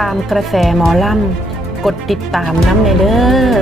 ตามกระแสหมอลำกดติดตามน้ำในเด้อ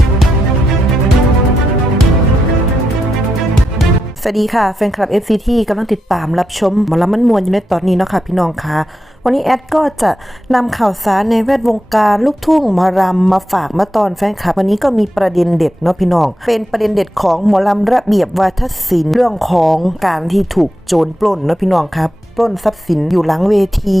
สวัสดีค่ะแฟนคลับ FCT กำลังติดตามรับชมหมอลำมันมวนอยู่ในตอนนี้เนาะค่ะพี่น้องค่ะวันนี้แอดก็จะนำข่าวสารในแวดวงการลูกทุ่งหมอลำมาฝากมาตอนแฟนคลับ วันนี้ก็มีประเด็นเด็ดเนาะพี่น้อง เป็นประเด็นเด็ดของหมอลำระเบียบวาทศิลป์เรื่องของการที่ถูกโจรปล้นเนาะพี่น้องครับ ปล้นทรัพย์สินอยู่หลังเวที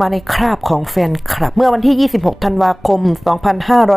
มาในคราบของแฟนคลับ เมื่อวันที่ 26 ธันวาคม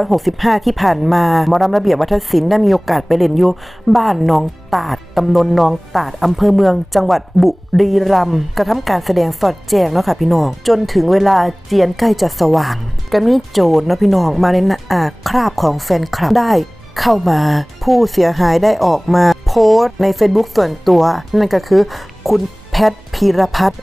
2565 ที่ผ่านมาหมอรำระเบียบวัฒนศิลป์ได้มีโอกาสไปเล่นอยู่บ้านหนองตาดตำบลหนองตาดอำเภอเมือง จังหวัดบุรีรัมย์กระทำการแสดงสอดแจ้งเนาะค่ะพี่น้อง จนถึงเวลาเจียนใกล้จะสว่างก็มีโจรเนาะพี่น้องมาในอาคราบของแฟนคลับได้เข้ามาผู้เสียหายได้ออกมาโพสต์ใน Facebook ส่วนตัว นั่นก็คือคุณ ทย์พีรพัฒน์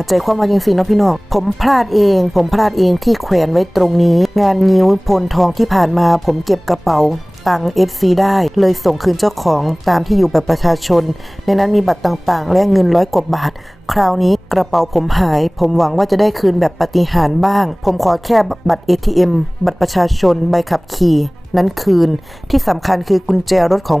ใจความว่าจริงๆเนาะพี่น้องผมพลาดเอง ผมพลาดเองที่แขวนไว้ตรงนี้ งานนิ้วพลทองที่ผ่านมาผมเก็บกระเป๋า ตังค์ FC ได้ เลยส่งคืนเจ้าของตามที่อยู่แบบประชาชน ในนั้นมีบัตรต่างๆ และเงินร้อยกว่าบาท คราวนี้กระเป๋าผมหาย ผมหวังว่าจะได้คืนแบบปฏิหารบ้าง ผมขอแค่บัตร ATM บัตรประชาชนใบขับขี่นั้นคืน ที่สำคัญคือกุญแจรถของ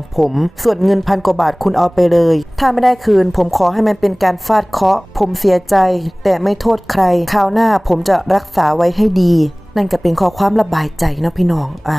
ผม ส่วนเงินพันกว่าบาทคุณเอาไปเลย ถ้าไม่ได้คืน ผมขอให้มันเป็นการฟาดเคาะ ผมเสียใจ แต่ไม่โทษใคร คราวหน้าผมจะรักษาไว้ให้ดี นั่นก็เป็นข้อความระบายใจเนาะพี่น้อง อ่า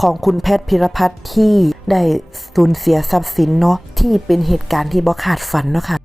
ของคุณแพทย์พิรพัฒน์ที่ได้สูญเสียทรัพย์สินเนาะที่เป็นเหตุการณ์ที่บ่คาดฝันเนาะค่ะ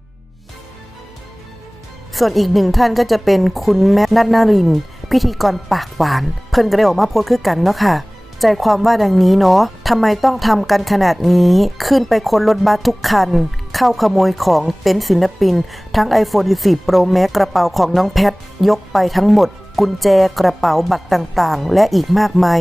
ส่วนอีกหนึ่งท่านก็จะเป็นคุณแม็กนัทนารินทร์พิธีกรปากหวาน เพิ่นก็ได้ออกมาโพสต์คือกันเนาะค่ะใจความว่าดังนี้เนาะทำไมต้องทำกันขนาดนี้ ขึ้นไปคนรถบัสทุกคัน เข้าขโมยของเต็นท์ศิลปิน ทั้ง iPhone 14 Pro Max กระเป๋าของน้องแพทยกไปทั้งหมด กุญแจกระเป๋าบัตรต่างๆ และอีกมากมาย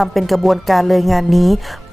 ทำเป็นกระบวนการเลยงานนี้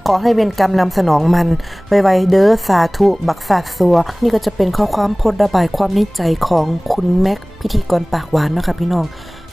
ขอให้เวรกรรมนำสนองมัน ไวๆเด้อสาธุ บักสาดซัว นี่ก็จะเป็นข้อความพสต์ระบายความในใจของคุณแม็กพิธีกรปากหวานเนาะคะพี่น้อง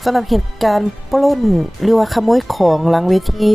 สำหรับเหตุการณ์ปล้นหรือว่าขโมยของหลังเวที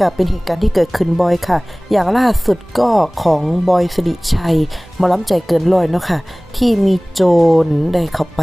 กับเป็นเหตุการณ์ที่เกิดขึ้นบ่อยค่ะ อย่างล่าสุดก็ของบอยสิริชัยมอล้ำใจเกินร้อยเนาะค่ะ ที่มีโจรได้เข้าไป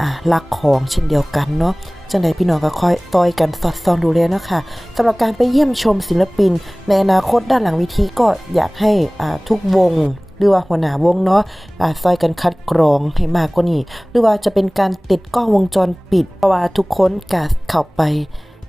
อ่าลักของเช่นเดียวกันเนาะจังใดพี่น้องก็คอยต่อยกันสอดส่องดูแลเนาะค่ะสำหรับการไปเยี่ยมชมศิลปิน ในอนาคตด้านหลังเวิธีก็อยากให้อ่าทุกวงหรือว่าหัวหน้าวงเนาะอ่าซอยกันคัดกรองให้มากกว่านี้ หรือว่าจะเป็นการติดกล้องวงจรปิด เพราะว่าทุกคนกาเข้าไป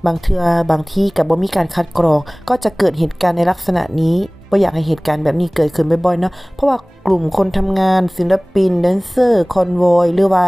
บางเทือบางที่กับบ่มีการคัดกรอง ก็จะเกิดเหตุการณ์ในลักษณะนี้ก็อยากให้เหตุการณ์แบบนี้เกิดขึ้นบ่อยๆเนาะเพราะว่ากลุ่มคนทำงานศิลปินแดนเซอร์คอนโวยหรือว่า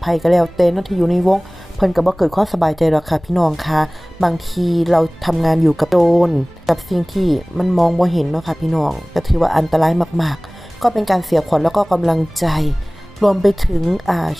ไผก็แล้วแต่เนาะที่อยู่ในวง เพิ่นก็บ่เกิดความสบายใจหรอกค่ะพี่น้องค่ะ บางทีเราทำงานอยู่กับโจรกับสิ่งที่มันมองบ่เห็นเนาะค่ะพี่น้องก็ถือว่าอันตรายมาก ๆ ก็เป็นการเสียขวัญแล้วก็กำลังใจ รวมไปถึง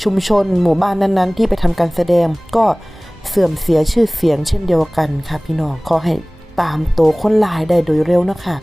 ชุมชนหมู่บ้านนั้นๆ ที่ไปทำการแสดงก็เสื่อมเสียชื่อเสียงเช่นเดียวกันค่ะพี่น้องขอให้ตามตัวคนร้ายได้โดยเร็วนะคะ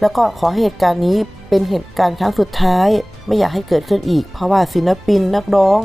แล้วก็ขอเหตุการณ์นี้เป็นเหตุการณ์ครั้งสุดท้าย ไม่อยากให้เกิดขึ้นอีก เพราะว่าศิลปินนักร้อง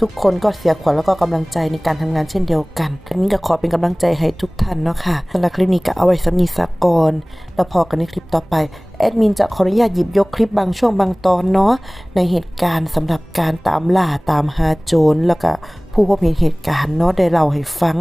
ทุกคนก็เสียขวัญแล้วก็กำลังใจในการทำงานเช่นเดียวกันครั้งนี้ก็ขอเป็นกำลังใจให้ทุกท่านเนาะค่ะสำหรับคลิปนี้ก็เอาไว้สำนีสากรแล้วพอกันในคลิปต่อไปแอดมินจะขออนุญาตหยิบยกคลิปบางช่วงบางตอนเนาะในเหตุการณ์สำหรับการตามล่าตามหาโจรแล้วก็ผู้พบเห็นเหตุการณ์เนาะได้เล่าให้ฟัง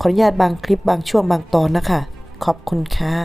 ขออนุญาตบางคลิปบางช่วงบางตอนนะคะขอบคุณค่ะ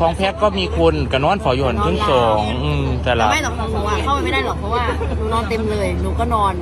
ของแพทย์ก็มีคุณกับนอนฝออยู่หันขึ้นสองอืมแต่ละไม่หรอกของหนูอะเข้าไปไม่ได้หรอกเพราะว่าหนูนอนเต็มเลยหนูก็นอน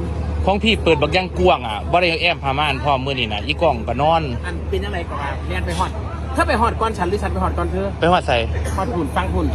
ของพี่เปิดบักย่างกวางอะบ่ได้แอมพาม่านพร้อมมื้อนี้นะอีกล่องก็นอน อันเป็นอะไรก่อนเรียนไปฮอดถ้าไปฮอดก่อนฉันหรือฉันไปฮอดก่อนเธอไปว่าใส่ฮอดหุ่นฟังหุ่น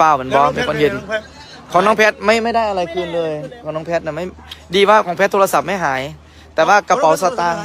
เปล่าเหมือนบอสเป็นคนเย็นของน้องแพทไม่ไม่ได้อะไรคืนเลยของน้องแพทนะไม่ดีว่าของแพทโทรศัพท์ไม่หาย แต่ว่ากระเป๋าสตางค์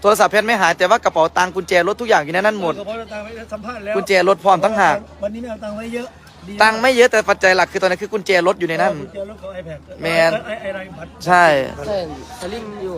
โทรศัพท์แพทไม่หายแต่ว่ากระเป๋าตังค์กุญแจรถทุกอย่างอยู่ในนั้นหมดกระเป๋าตังค์ไว้สัมภาษณ์แล้วกุญแจรถพร้อมทั้งหากวันนี้ไม่เอาตังค์ไว้เยอะดี ตังค์ไม่เยอะแต่ปัจจัยหลักคือตอนนี้คือกุญแจรถอยู่ในนั้นกุญแจรถของ iPad แมน ไอ้ไอ้ไรบัตรใช่ ใช่สลิงอยู่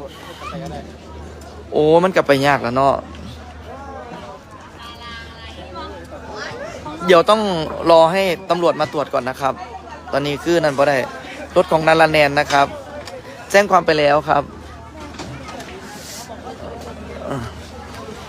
โอ้มันกลับไปยากแล้วเนาะเดี๋ยวต้องรอให้ตำรวจมาตรวจก่อนนะครับ ตอนนี้คือนั่นพอได้รถของนาราแนนนะครับ แจ้งความไปแล้วครับ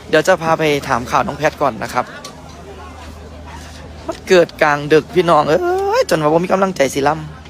เดี๋ยวจะพาไปถามข่าวน้องแพทก่อนนะครับ มันเกิดกลางดึกพี่น้องเอ้ยจนว่าผมมีกำลังใจสิล่ำ